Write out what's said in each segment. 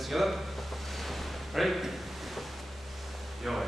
legs together. Ready? Your way.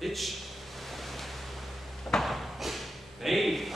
Itch. Knee.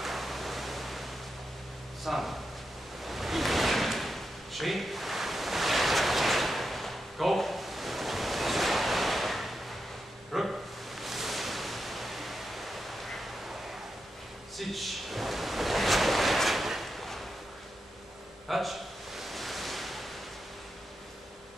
Sun. She. Go. Rook. Sich. Touch.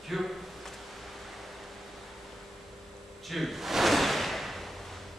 Cue. Two.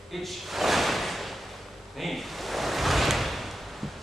Itch. Knee.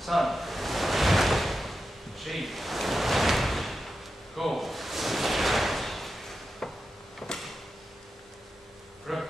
Sun. Shade. Go. Rook.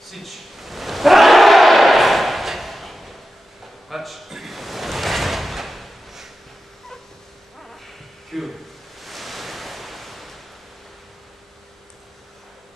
Sich.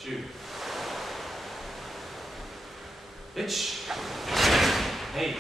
two, 一、二、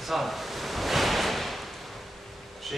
三、四。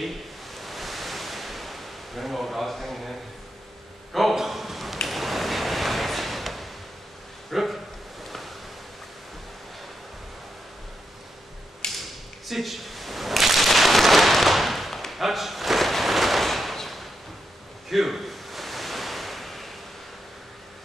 We're gonna go, guys. Hang in there. Go. Rook. Sit. Touch. Cue.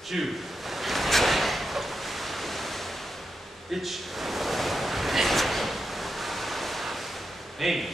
Chew. Itch. Name.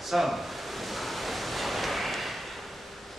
Sun.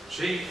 Shake.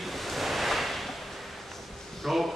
Go.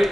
Right.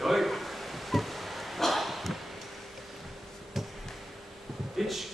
Joy. Itch.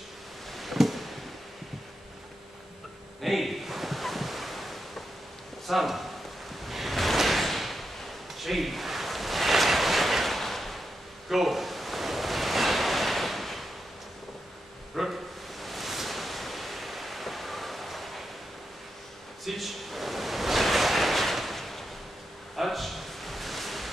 Knee. Sun. Shade. Go.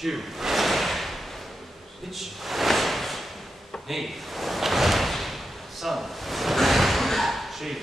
Jew. Hiç. Ney. Son. Şey.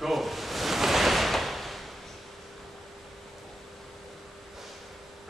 Go.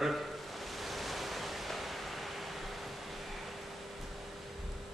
Rık.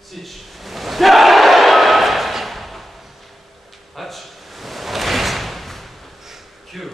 Siç. Aç. Q.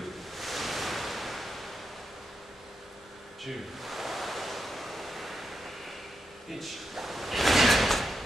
Chew. Itch.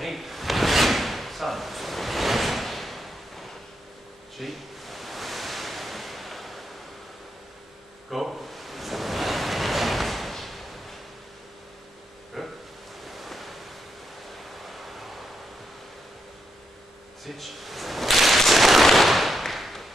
Eight. Sun. Shake. Go. Good. Sich.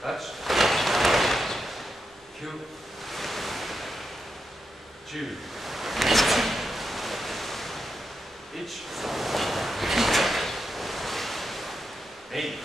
Touch. Cue. Chew. Itch. Eight.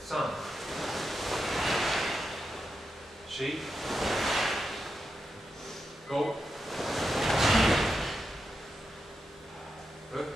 Sun. Shake. Go. Good.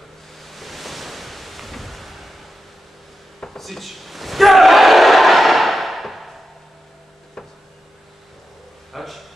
Sich. Touch.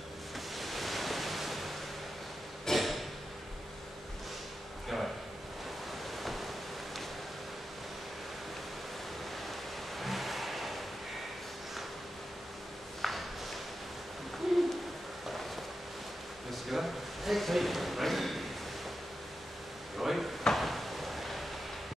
Go ahead. Up. Hey, Right?